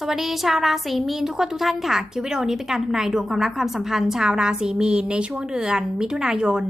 สวัสดีชาวราศีมีนทุกคนทุกท่านค่ะคลิปวิดีโอนี้เป็นการทำนายดวงความรักความสัมพันธ์ชาวราศีมีนในช่วงเดือน มิถุนายน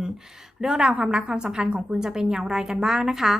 เรื่องราวความรักความสัมพันธ์ของคุณจะเป็นอย่างไรกันบ้างนะคะ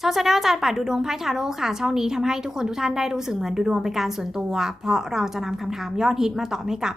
ช่องชาแนลอาจารย์ปัดดูดวงไพ่ทาโร่ค่ะ ช่องนี้ทำให้ทุกคนทุกท่านได้รู้สึกเหมือนดูดวงเป็นการส่วนตัว เพราะเราจะนำคำถามยอดฮิตมาตอบให้กับ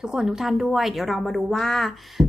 ทุกคนทุกท่านด้วย เดี๋ยวเรามาดูว่า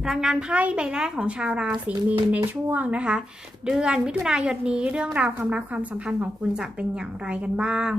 พลังงานไพ่ใบแรกของชาวราศีมีนในช่วงนะคะ เดือนมิถุนายนนี้เรื่องราวความรักความสัมพันธ์ของคุณจะเป็นอย่างไรกันบ้าง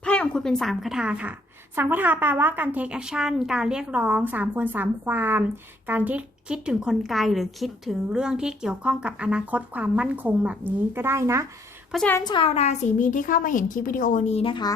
ไพ่ของคุณเป็นสามคาถาค่ะสังคาถาแปลว่าการ take action การเรียกร้องสามคนสามความ การที่คิดถึงคนไกลหรือคิดถึงเรื่องที่เกี่ยวข้องกับอนาคตความมั่นคงแบบนี้ก็ได้นะ เพราะฉะนั้นชาวราศีมีนที่เข้ามาเห็นคลิปวิดีโอนี้นะคะ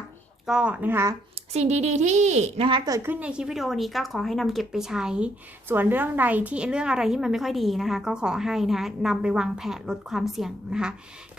ก็นะคะ สิ่งดีๆที่นะคะเกิดขึ้นในคลิปวิดีโอนี้ก็ขอให้นำเก็บไปใช้ ส่วนเรื่องใดที่เรื่องอะไรที่มันไม่ค่อยดีนะคะ ก็ขอให้นะคะนำไปวางแผนลดความเสี่ยงนะคะ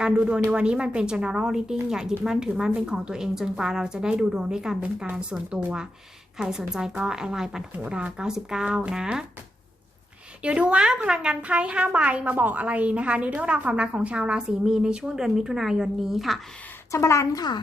การดูดวงในวันนี้มันเป็น general reading อย่ายึดมั่นถือมั่นเป็นของตัวเองจนกว่าเราจะได้ดูดวงด้วยกันเป็นการส่วนตัว ใครสนใจก็แอลไลน์ปัดโหรา99 นะ เดี๋ยวดูว่าพลังงานไพ่5ใบมาบอกอะไรนะคะ ในเรื่องราวความรักของชาวราศีมีนในช่วงเดือนมิถุนายนนี้ค่ะชัมบาลันค่ะ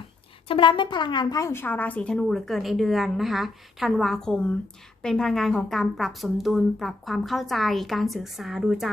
ชัมบาลันเป็นพลังงานไพ่ของชาวราศีธนูหรือเกินในเดือนนะคะ ธันวาคม เป็นพลังงานของการปรับสมดุล ปรับความเข้าใจ การศึกษาดูใจ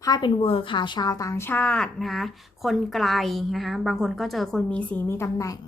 ไพ่เป็นเวอร์ค่ะ ชาวต่างชาตินะคะ คนไกลนะคะ บางคนก็เจอคนมีสีมีตำแหน่ง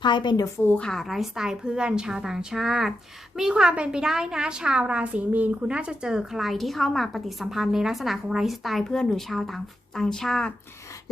ไพ่เป็นเดอะฟูลค่ะ ไลฟ์สไตล์เพื่อน ชาวต่างชาติ มีความเป็นไปได้นะ ชาวราศีมีน คุณน่าจะเจอใครที่เข้ามาปฏิสัมพันธ์ในลักษณะของไลฟ์สไตล์เพื่อนหรือชาวต่างต่างชาติ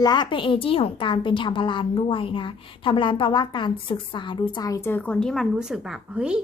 และเป็นเอจี้ของการเป็นทำพลานด้วยนะทำพลานแปลว่าการศึกษาดูใจ เจอคนที่มันรู้สึกแบบเฮ้ย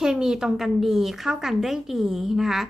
เคมีตรงกันดีเข้ากันได้ดีนะคะ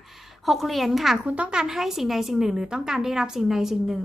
หกเหรียญค่ะ คุณต้องการให้สิ่งใดสิ่งหนึ่ง หรือต้องการได้รับสิ่งใดสิ่งหนึ่ง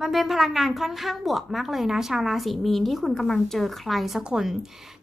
มันเป็นพลังงานค่อนข้างบวกมากเลยนะ ชาวราศีมีนที่คุณกำลังเจอใครสักคน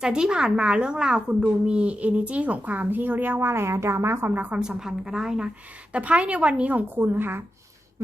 จากที่ผ่านมาเรื่องราวคุณดูมี energy ของความที่เขาเรียกว่าอะไรอะดราม่าความรักความสัมพันธ์ก็ได้นะ แต่ไพ่ในวันนี้ของคุณค่ะ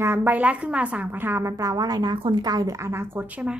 นะใบแรกขึ้นมาสามคาถามันแปลว่าอะไรนะ คนไกลหรืออนาคตใช่ไหม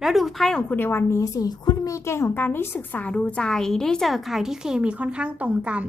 แล้วดูไพ่ของคุณในวันนี้สิ คุณมีเกณฑ์ของการได้ศึกษาดูใจ ได้เจอใครที่เคมีค่อนข้างตรงกัน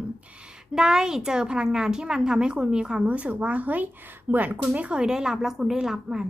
ได้เจอพลังงานที่มันทำให้คุณมีความรู้สึกว่า เฮ้ย เหมือนคุณไม่เคยได้รับแล้วคุณได้รับมัน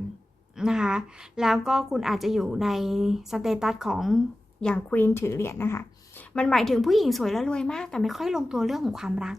นะคะ แล้วก็คุณอาจจะอยู่ในสเตตัสของอย่างควีนถือเหรียญนะคะ มันหมายถึงผู้หญิงสวยและรวยมาก แต่ไม่ค่อยลงตัวเรื่องของความรัก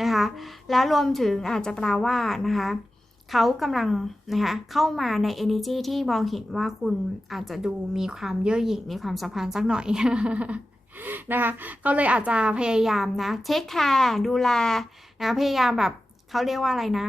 นะคะ แล้วรวมถึงอาจจะแปลว่านะคะ เขากำลังนะคะเข้ามาใน energy ที่มองเห็นว่าคุณอาจจะดูมีความเย่อหยิ่งในความสัมพันธ์สักหน่อย นะคะ ก็เลยอาจจะพยายามนะเทคแคร์ดูแลนะพยายามแบบเขาเรียกว่าอะไรนะ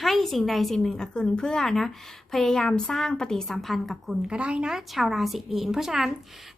ให้สิ่งใดสิ่งหนึ่งกับคุณเพื่อนะพยายามสร้างปฏิสัมพันธ์กับคุณก็ได้นะ ชาวราศีมีน เพราะฉะนั้น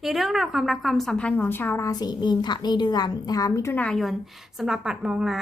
ในเรื่องราวความรักความสัมพันธ์ของชาวราศีมีนค่ะในเดือนนะคะมิถุนายนสำหรับปัดมองละ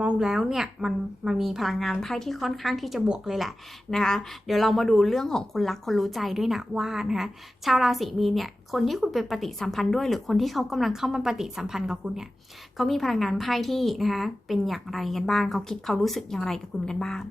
มองแล้วเนี่ยมันมันมีพลังงานไพ่ที่ค่อนข้างที่จะบวกเลยแหละนะคะเดี๋ยวเรามาดูเรื่องของคนรักคนรู้ใจด้วยนะว่านะคะชาวราศีมีนเนี่ยคนที่คุณเป็นปฏิสัมพันธ์ด้วย หรือคนที่เขากำลังเข้ามาปฏิสัมพันธ์กับคุณเนี่ยเขามีพลังงานไพ่ที่นะคะเป็นอย่างไรกันบ้างเขาคิดเขารู้สึกอย่างไรกับคุณกันบ้าง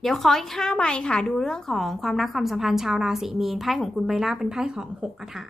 เดี๋ยวขออีกห้าใบค่ะ ดูเรื่องของความรักความสัมพันธ์ชาวราศีมีนไพ่ของคุณใบล่าเป็นไพ่ของหกคาถา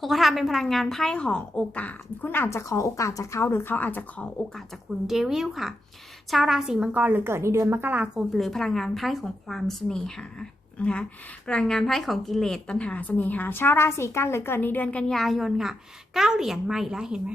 หกคาถาเป็นพลังงานไพ่ของโอกาส คุณอาจจะขอโอกาสจากเขาหรือเขาอาจจะขอโอกาสจากคุณเดวิลค่ะ ชาวราศีมังกรหรือเกิดในเดือนมกราคม หรือพลังงานไพ่ของความเสน่หานะคะพลังงานไพ่ของกิเลสตัณหาเสน่หา ชาวราศีกันหรือเกิดในเดือนกันยายนค่ะเก้าเหรียญมาอีกแล้วเห็นไหม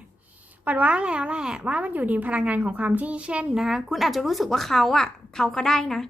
ปัดว่าแล้วแหละว่ามันอยู่ในพลังงานของความที่เช่นนะคะคุณอาจจะรู้สึกว่าเขาอะเขาก็ได้นะ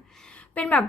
เป็นแบบ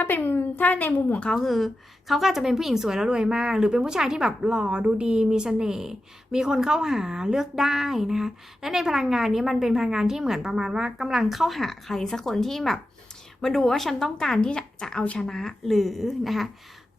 ถ้าเป็นถ้าในมุมของเขาคือเขาก็อาจจะเป็นผู้หญิงสวยแล้วรวยมาก หรือเป็นผู้ชายที่แบบหล่อดูดีมีเสน่ห์มีคนเข้าหาเลือกได้นะคะและในพลังงานนี้มันเป็นพลังงานที่เหมือนประมาณว่ากำลังเข้าหาใครสักคนที่แบบมาดูว่าฉันต้องการที่จะจะเอาชนะหรือนะคะ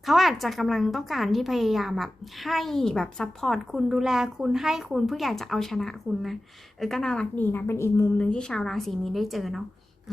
เขาอาจจะกำลังต้องการที่พยายามแบบให้แบบซัพพอร์ตคุณดูแลคุณให้คุณเพื่ออยากจะเอาชนะคุณนะเออก็น่ารักดีนะเป็นอีกมุมหนึ่งที่ชาวราศีมีนได้เจอเนาะ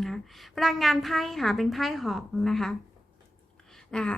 นะพลังงานไพ่ค่ะเป็นไพ่ของนะคะนะคะ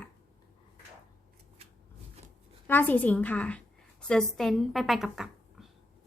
ราศีสิงค์ค่ะเซอร์สเตนไปไปกับกับ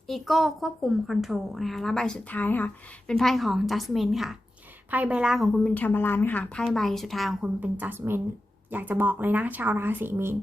อีโก้ควบคุมคอนโทรลนะคะแล้วใบสุดท้ายค่ะ เป็นไพ่ของ judgment ค่ะไพ่ใบแรกของคุณเป็นชัมาลันค่ะไพ่ใบสุดท้ายของคุณเป็น judgment อยากจะบอกเลยนะ ชาวราศีมีน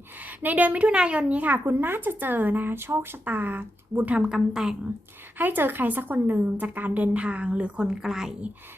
ในเดือนมิถุนายนนี้ค่ะ คุณน่าจะเจอนะโชคชะตา บุญทำกำแต่ง ให้เจอใครสักคนหนึ่งจากการเดินทางหรือคนไกล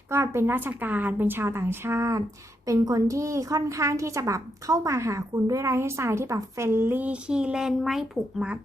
ก็เป็นราชการเป็นชาวต่างชาติ เป็นคนที่ค่อนข้างที่จะแบบเข้ามาหาคุณด้วยไลฟ์สไตล์ที่แบบเฟรนลี่ขี้เล่นไม่ผูกมัด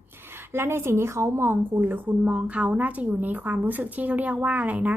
และในสิ่งที่เขามองคุณหรือคุณมองเขาน่าจะอยู่ในความรู้สึกที่เขาเรียกว่าอะไรนะ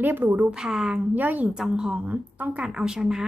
เรียบหรูดูแพง ย่อหยิ่งจองหองต้องการเอาชนะ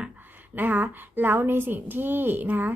นะคะ แล้วในสิ่งที่นะ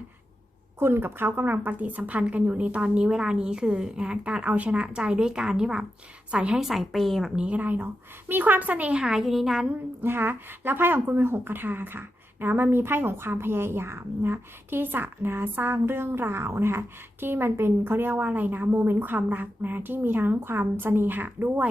คุณกับเขากำลังปฏิสัมพันธ์กันอยู่ในตอนนี้เวลานี้คือนะการเอาชนะใจด้วยการที่แบบใส่ให้ใส่เปย์แบบนี้ก็ได้เนาะมีความเสน่หาอยู่ในนั้นนะคะแล้วไพ่ของคุณเป็นหกกระทาค่ะนะมันมีไพ่ของความพยายามนะที่จะนะสร้างเรื่องราวนะคะที่มันเป็นเขาเรียกว่าอะไรนะโมเมนต์ความรักนะที่มีทั้งความเสน่หาด้วย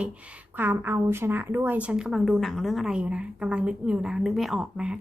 ความเอาชนะด้วย ฉันกำลังดูหนังเรื่องอะไรอยู่นะกำลังนึกอยู่นะนึกไม่ออกนะคะ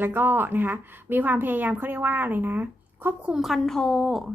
แล้วก็นะคะมีความพยายามเขาเรียกว่าอะไรนะ ควบคุมคอนโทร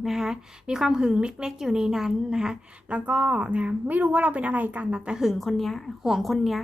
นะคะมีความหึงเล็กๆอยู่ในนั้นนะคะแล้วก็นะไม่รู้ว่าเราเป็นอะไรกันนะแต่หึงคนเนี้ยห่วงคนเนี้ย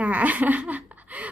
นะ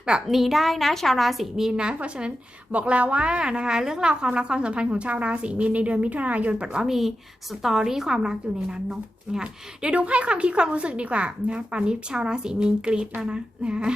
แบบนี้ได้นะชาวราศีมีนนะ เพราะฉะนั้นบอกแล้วว่านะคะเรื่องราวความรักความสัมพันธ์ของชาวราศีมีนในเดือนมิถุนายนปัดว่ามีสตอรี่ความรักอยู่ในนั้นเนาะนะคะเดี๋ยวดูไพ่ความคิดความรู้สึกดีกว่านะป่านนี้ชาวราศีมีนกรี๊ดแล้วนะนะคะ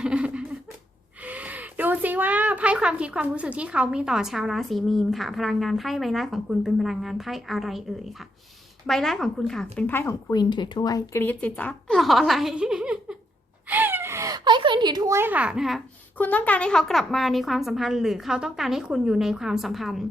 ดูซิว่าไพ่ความคิดความรู้สึกที่เขามีต่อชาวราศีมีนค่ะ พลังงานไพ่ใบแรกของคุณเป็นพลังงานไพ่อะไรเอ่ยค่ะ ใบแรกของคุณค่ะ เป็นไพ่ของควีนถือถ้วยกรี๊ดสิจ๊ะรออะไรไพ่ควีนถือถ้วยค่ะนะคะคุณต้องการให้เขากลับมาในความสัมพันธ์ หรือเขาต้องการให้คุณอยู่ในความสัมพันธ์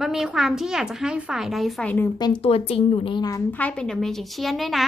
มันมีความที่อยากจะให้ฝ่ายใดฝ่ายหนึ่งเป็นตัวจริงอยู่ในนั้นไพ่เป็น The Magician ด้วยนะ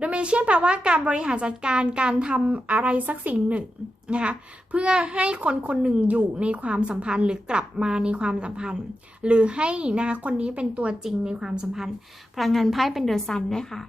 domination แปลว่าการบริหารจัดการการทำอะไรสักสิ่งหนึ่งนะคะเพื่อให้คนคนหนึ่งอยู่ในความสัมพันธ์หรือกลับมาในความสัมพันธ์ หรือให้นะคะคนนี้เป็นตัวจริงในความสัมพันธ์ พลังงานไพ่เป็นเดอะซันด้วยค่ะ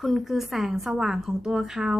คุณคือแสงสว่างของตัวเขา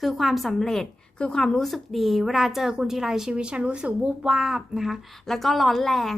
คือความสำเร็จ คือความรู้สึกดี เวลาเจอคุณทีไรชีวิตฉันรู้สึกวูบวาบนะคะ แล้วก็ร้อนแรง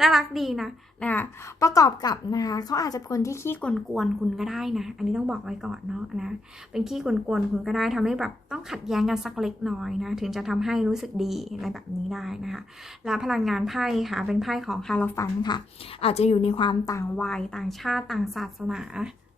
น่ารักดีนะนะคะประกอบกับนะคะเขาอาจจะคนที่ขี้กวนๆคุณก็ได้นะ อันนี้ต้องบอกไว้ก่อนเนาะนะ เป็นขี้กวนๆคุณก็ได้ทำให้แบบต้องขัดแย้งกันสักเล็กน้อยนะ ถึงจะทำให้รู้สึกดีอะไรแบบนี้ได้นะคะ แล้วพลังงานไพ่ค่ะ เป็นไพ่ของฮาโลฟันค่ะ อาจจะอยู่ในความต่างวัย ต่างชาติ ต่างศาสนา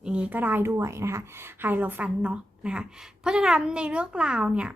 อย่างนี้ก็ได้ด้วยนะคะไฮโลฟันเนาะนะคะเพราะฉะนั้นในเรื่องราวเนี่ย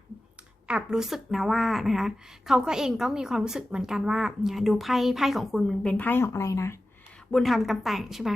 แอบรู้สึกนะว่านะคะเขาก็เองก็มีความรู้สึกเหมือนกันว่าเนี่ยดูไพ่ไพ่ของคุณมันเป็นไพ่ของอะไรนะ บุญธรรมกำแต่งใช่ไหม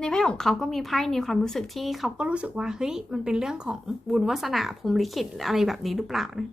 ในไพ่ของเขาก็มีไพ่ในความรู้สึกที่เขาก็รู้สึกว่าเฮ้ยมันเป็นเรื่องของบุญวาสนาพรมลิขิตอะไรแบบนี้หรือเปล่านะ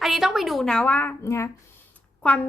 อันนี้ต้องไปดูนะว่านะความ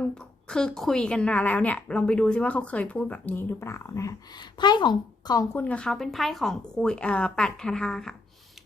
คือคุยกันมาแล้วเนี่ยลองไปดูซิว่าเขาเคยพูดแบบนี้หรือเปล่านะคะไพ่ของของคุณกับเขาเป็นไพ่ของคุยเอ่อแปดคาถาค่ะ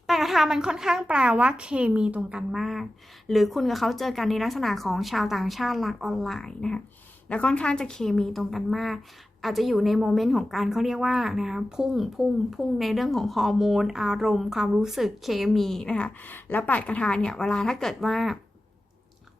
แปดคาถามันค่อนข้างแปลว่าเคมีตรงกันมาก หรือคุณกับเขาเจอกันในลักษณะของชาวต่างชาติรักออนไลน์นะคะแล้วค่อนข้างจะเคมีตรงกันมาก อาจจะอยู่ในโมเมนต์ของการเขาเรียกว่านะพุ่งพุ่งพุ่งในเรื่องของฮอร์โมน อารมณ์ ความรู้สึกเคมีนะคะแล้วแปดคาถาเนี่ยเวลาถ้าเกิดว่า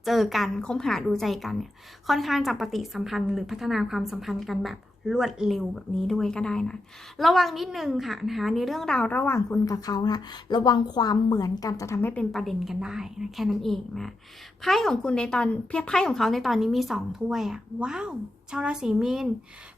เจอกันคบหาดูใจกันเนี่ยค่อนข้างจะปฏิสัมพันธ์หรือพัฒนาความสัมพันธ์กันแบบรวดเร็วแบบนี้ด้วยก็ได้นะ ระวังนิดนึงค่ะนะคะในเรื่องราวระหว่างคุณกับเขานะระวังความเหมือนกันจะทำให้เป็นประเด็นกันได้นะแค่นั้นเองนะไพ่ของคุณในตอนเพียไพ่ของเขาในตอนนี้มีสองถ้วยอะว้าวชาวราศีมีน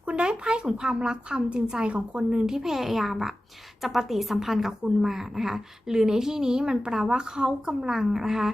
คุณได้ไพ่ของความรักความจริงใจของคนหนึ่งที่พยายามแบบจะปฏิสัมพันธ์กับคุณมานะคะ หรือในที่นี้มันแปลว่าเขากำลังนะคะ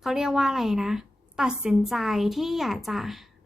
เขาเรียกว่าอะไรนะ ตัดสินใจที่อยากจะ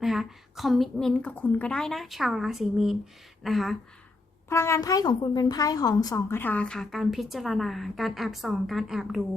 นะคะคอมมิชเมนต์กับคุณก็ได้นะ ชาวราศีมีนนะคะพลังงานไพ่ของคุณเป็นไพ่ของสองคาถาค่ะ การพิจารณา การแอบส่อง การแอบดู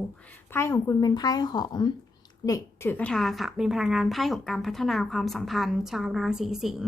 ไพ่ของคุณเป็นไพ่ของเด็กถือคาถาค่ะ เป็นพลังงานไพ่ของการพัฒนาความสัมพันธ์ ชาวราศีสิงห์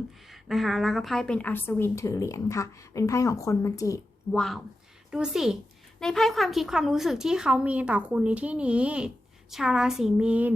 นะคะ แล้วก็ไพ่เป็นอัศวินถือเหรียญค่ะ เป็นไพ่ของคนมาจีบว้าว ดูสิ ในไพ่ความคิดความรู้สึกที่เขามีต่อคุณในที่นี้ ชาวราศีมีน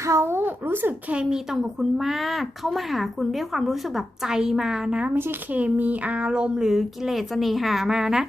เขารู้สึกเคมีตรงกับคุณมาก เขามาหาคุณด้วยความรู้สึกแบบใจมานะ ไม่ใช่เคมีอารมณ์ หรือกิเลสเสน่หามานะ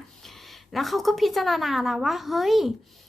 แล้วเขาก็พิจารณาแล้วว่า เฮ้ย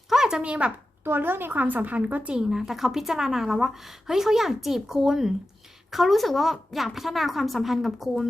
เขาอาจจะมีแบบตัวเรื่องในความสัมพันธ์ก็จริงนะ แต่เขาพิจารณาแล้วว่า เฮ้ยเขาอยากจีบคุณ เขารู้สึกว่าอยากพัฒนาความสัมพันธ์กับคุณ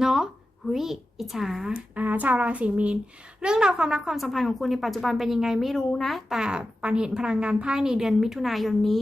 เนาะ หุยอิจฉาอ่าชาวราศีมีน เรื่องราวความรักความสัมพันธ์ของคุณในปัจจุบันเป็นยังไงไม่รู้นะ แต่ปันเห็นพลังงานไพ่ในเดือนมิถุนายนนี้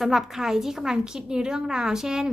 สำหรับใครที่กำลังคิดในเรื่องราว เช่น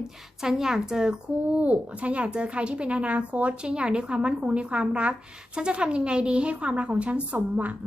ฉันอยากเจอคู่ ฉันอยากเจอใครที่เป็นอนาคต ฉันอยากได้ความมั่นคงในความรัก ฉันจะทำยังไงดีให้ความรักของฉันสมหวัง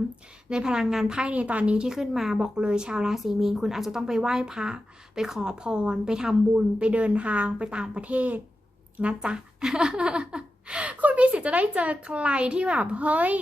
ในพลังงานไพ่ในตอนนี้ที่ขึ้นมาบอกเลยชาวราศีมีน คุณอาจจะต้องไปไหว้พระไปขอพร ไปทำบุญ ไปเดินทางไปต่างประเทศนะจ๊ะ คุณมีสิทธิ์จะได้เจอใครที่แบบเฮ้ย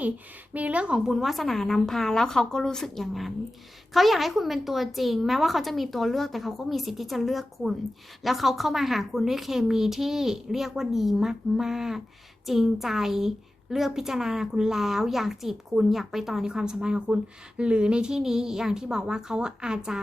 มีเรื่องของบุญวาสนานำพาแล้วเขาก็รู้สึกอย่างนั้น เขาอยากให้คุณเป็นตัวจริง แม้ว่าเขาจะมีตัวเลือกแต่เขาก็มีสิทธิ์ที่จะเลือกคุณ แล้วเขาเข้ามาหาคุณด้วยเคมีที่เรียกว่าดีมากๆ จริงใจเลือกพิจารณาคุณแล้ว อยากจีบคุณอยากไปต่อในความสัมพันธ์กับคุณ หรือในที่นี้อย่างที่บอกว่าเขาอาจจะ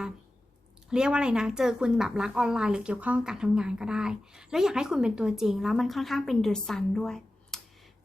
เรียกว่าอะไรนะ เจอคุณแบบรักออนไลน์หรือเกี่ยวข้องกับการทำงานก็ได้ แล้วอยากให้คุณเป็นตัวจริง แล้วมันค่อนข้างเป็นเดอะซันด้วย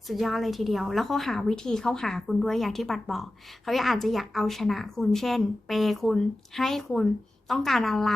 สุดยอดเลยทีเดียว แล้วเขาหาวิธีเข้าหาคุณด้วยอย่างที่บัดบอก เขาอาจจะอยากเอาชนะคุณ เช่น เปย์คุณ ให้คุณต้องการอะไร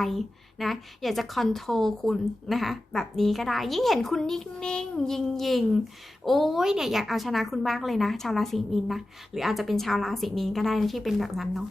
นะ อยากจะคอนโทรลคุณนะคะ แบบนี้ก็ได้ ยิ่งเห็นคุณนิ่งๆยิงยิงๆ โอ้ยเนี่ยอยากเอาชนะคุณมากเลยนะ ชาวราศีมีนนะ หรืออาจจะเป็นชาวราศีมีนก็ได้นะที่เป็นแบบนั้นเนาะ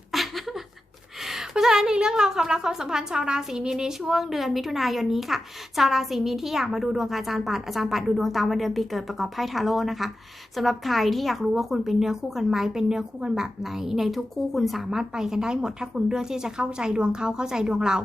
ราะฉะนั้นในเรื่องราวความรักความสัมพันธ์ชาวราศีมีนในช่วงเดือนมิถุนายนนี้ค่ะ ชาวราศีมีนที่อยากมาดูดวงอาจารย์ปัดอาจารย์ปัดดูดวงตามวันเดือนปีเกิดประกอบไพ่ทาโร่นะคะสำหรับใครที่อยากรู้ว่าคุณเป็นเนื้อคู่กันไหมเป็นเนื้อคู่กันแบบไหน ในทุกคู่คุณสามารถไปกันได้หมด ถ้าคุณเลือกที่จะเข้าใจดวงเขาเข้าใจดวงเรา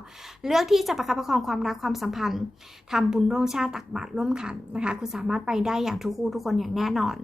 เลือกที่จะประคับประคองความรักความสัมพันธ์ทำบุญร่วมชาติตักบาตรร่วมขันนะคะ คุณสามารถไปได้อย่างทุกคู่ทุกคนอย่างแน่นอน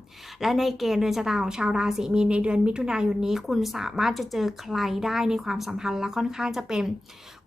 และในเกณฑ์เดือนชะตาของชาวราศีมีนในเดือนมิถุนายนนี้ คุณสามารถจะเจอใครได้ในความสัมพันธ์และค่อนข้างจะเป็น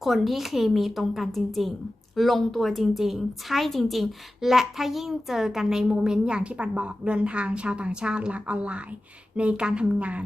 คนที่เคมีตรงกันจริง ๆลงตัวจริงๆ ใช่จริง ๆ และถ้ายิ่งเจอกันในโมเมนต์อย่างที่ปัดบอกเดินทางชาวต่างชาติรักออนไลน์ ในการทำงาน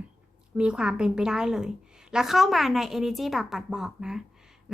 มีความเป็นไปได้เลย แล้วเข้ามาใน energy แบบปัดบอกนะ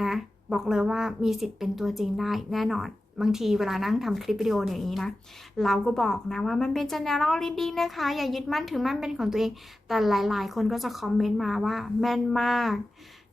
นะบอกเลยว่ามีสิทธิ์เป็นตัวจริงได้แน่นอน บางทีเวลานั่งทำคลิปวิดีโออย่างนี้นะ เราก็บอกนะว่ามันเป็น general reading นะคะ อย่ายึดมั่นถือมั่นเป็นของตัวเอง แต่หลายๆ คนก็จะคอมเมนต์มาว่าแม่นมาก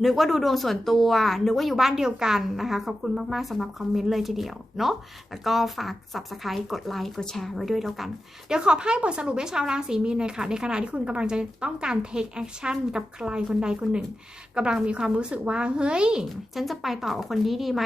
นึกว่าดูดวงส่วนตัว นึกว่าอยู่บ้านเดียวกันนะคะ ขอบคุณมาก ๆสำหรับคอมเมนต์เลยทีเดียวเนาะแล้วก็ฝาก subscribe กดไลค์กดแชร์ไว้ด้วยแล้วกัน เดี๋ยวขอไพ่บทสรุปให้ชาวราศีมีนหน่อยค่ะ ในขณะที่คุณกำลังจะต้องการ take action กับใครคนใดคนหนึ่งกำลังมีความรู้สึกว่า เฮ้ย ฉันจะไปต่อกับคนนี้ดีไหม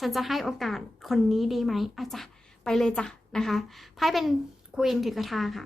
ฉันจะให้โอกาสคนนี้ดีไหมอาจจะไปเลยจ้ะนะคะไพ่เป็นควีนถือกระทาค่ะ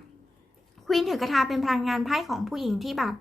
ควีนถือกระทาเป็นพลังงานไพ่ของผู้หญิงที่แบบ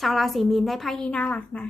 ชาวราศีมีนได้ไพ่ที่น่ารักนะ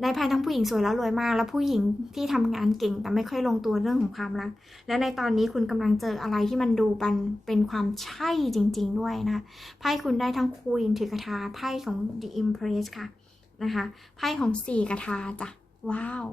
ได้ไพ่ทั้งผู้หญิงสวยแล้วรวยมาก แล้วผู้หญิงที่ทำงานเก่งแต่ไม่ค่อยลงตัวเรื่องของความรัก และในตอนนี้คุณกำลังเจออะไรที่มันดูเป็นเป็นความใช่จริง ๆ ด้วยนะคะไพ่คุณได้ทั้งควีนถือกระทาไพ่ของ The Empress ค่ะนะคะไพ่ของสี่กระทาจ้ะว้าว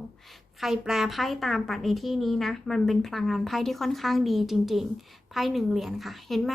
ใครแปลไพ่ตามปัดในที่นี้นะ มันเป็นพลังงานไพ่ที่ค่อนข้างดีจริง ๆ ไพ่หนึ่งเหรียญค่ะ เห็นไหม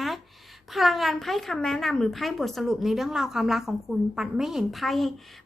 พลังงานไพ่คำแนะนำหรือไพ่บทสรุปในเรื่องราวความรักของคุณปัดไม่เห็นไพ่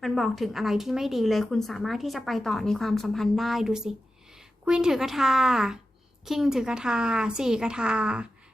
มันบอกถึงอะไรที่ไม่ดีเลย คุณสามารถที่จะไปต่อในความสัมพันธ์ได้ดูสิควีนถือกระทาคิงถือกระทาสี่กระทา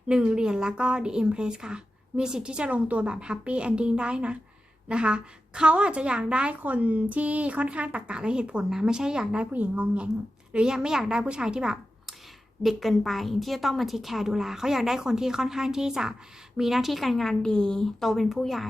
หนึ่งเหรียญแล้วก็ The Empress ค่ะ มีสิทธิ์ที่จะลงตัวแบบ Happy Ending ได้นะนะคะเขาอาจจะอยากได้คนที่ค่อนข้างตรรกะและเหตุผลนะ ไม่ใช่อยากได้ผู้หญิงงองแงง หรือยังไม่อยากได้ผู้ชายที่แบบ เด็กเกินไปที่จะต้องมาทิคแคร์ดูแลเขาอยากได้คนที่ค่อนข้างที่จะมีหน้าที่การงานดี โตเป็นผู้ใหญ่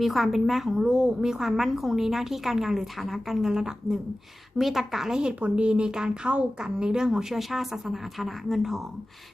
มีความเป็นแม่ของลูก มีความมั่นคงในหน้าที่การงานหรือฐานะการเงินระดับหนึ่ง มีตรรกะและเหตุผลดีในการเข้ากันในเรื่องของเชื้อชาติศาสนาฐานะเงินทอง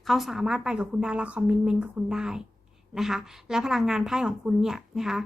เขาสามารถไปกับคุณได้และคอมมิชเมนต์กับคุณได้นะคะ และพลังงานไพ่ของคุณเนี่ยนะคะ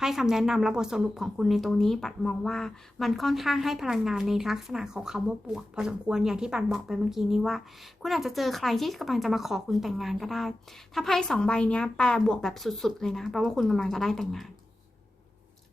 ไพ่คำแนะนำและบทสรุปของคุณในตรงนี้ปัดมองว่ามันค่อนข้างให้พลังงานในลักษณะของคำว่าบวก พอสมควรอย่างที่ปัดบอกไปเมื่อกี้นี้ว่า คุณอาจจะเจอใครที่กำลังจะมาขอคุณแต่งงานก็ได้ ถ้าไพ่สองใบนี้แปลบวกแบบสุด ๆ เลยนะแปลว่าคุณกำลังจะได้แต่งงาน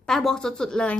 แปลบวกสุดๆเลย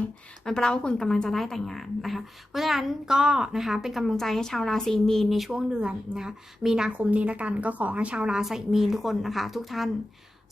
มันแปลว่าคุณกำลังจะได้แต่งงานนะคะ เพราะฉะนั้นก็นะคะเป็นกำลังใจให้ชาวราศีมีนในช่วงเดือนนะคะมีนาคมนี้ละกันก็ขอให้ชาวราศีมีนทุกคนนะคะ ทุกท่าน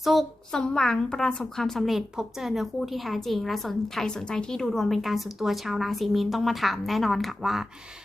สุขสมหวังประสบความสำเร็จ พบเจอเนื้อคู่ที่แท้จริง และสนใครสนใจที่ดูดวงเป็นการส่วนตัวชาวราศีมีนต้องมาถามแน่นอนค่ะว่า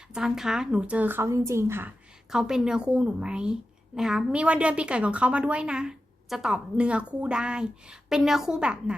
อาจารย์คะหนูเจอเขาจริง ๆ ค่ะ เขาเป็นเนื้อคู่หนูไหมนะคะมีวันเดือนปีเกิดของเขามาด้วยนะ จะตอบเนื้อคู่ได้ เป็นเนื้อคู่แบบไหน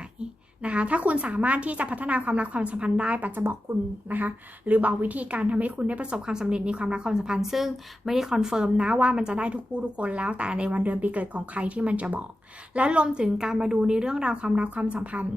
นะคะ ถ้าคุณสามารถที่จะพัฒนาความรักความสัมพันธ์ได้ปัจจะบอกคุณนะคะ หรือบอกวิธีการทำให้คุณได้ประสบความสำเร็จในความรักความสัมพันธ์ ซึ่งไม่ได้คอนเฟิร์มนะว่ามันจะได้ทุกคู่ทุกคนแล้ว แต่ในวันเดือนปีเกิดของใครที่มันจะบอก และรวมถึงการมาดูในเรื่องราวความรักความสัมพันธ์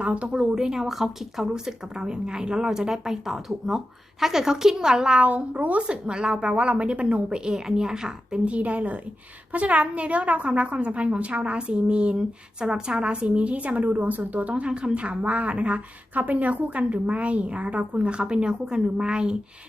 เราต้องรู้ด้วยนะว่าเขาคิดเขารู้สึกกับเราอย่างไง แล้วเราจะได้ไปต่อถูกเนาะถ้าเกิดเขาคิดเหมือนเรารู้สึกเหมือนเราแปลว่าเราไม่ได้บรรโนไปเองอันนี้ค่ะ เต็มที่ได้เลย เพราะฉะนั้นในเรื่องราวความรักความสัมพันธ์ของชาวราศีมีนสำหรับชาวราศีมีนที่จะมาดูดวงส่วนตัวต้องทั้งคำถามว่านะคะเขาเป็นเนื้อคู่กันหรือไม่เราคุณกับเขาเป็นเนื้อคู่กันหรือไม่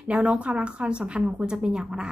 แนวโน้มความรักความสัมพันธ์ของคุณจะเป็นอย่างไร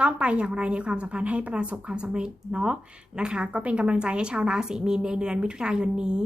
ต้องไปอย่างไรในความสัมพันธ์ให้ประสบความสำเร็จเนาะนะคะ ก็เป็นกำลังใจให้ชาวราศีมีนในเดือนมิถุนายนนี้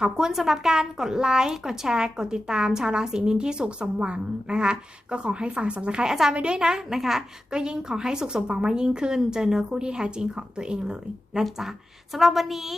ขอบคุณสำหรับการกดไลค์กดแชร์กดติดตาม ชาวราศีมีนที่สุขสมหวังนะคะ ก็ขอให้ฝากสับสไครอาจารย์ไปด้วยนะนะคะ ก็ยิ่งขอให้สุขสมหวังมากยิ่งขึ้น เจอเนื้อคู่ที่แท้จริงของตัวเองเลยนะจ๊ะสำหรับวันนี้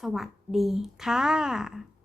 สวัสดีค่ะ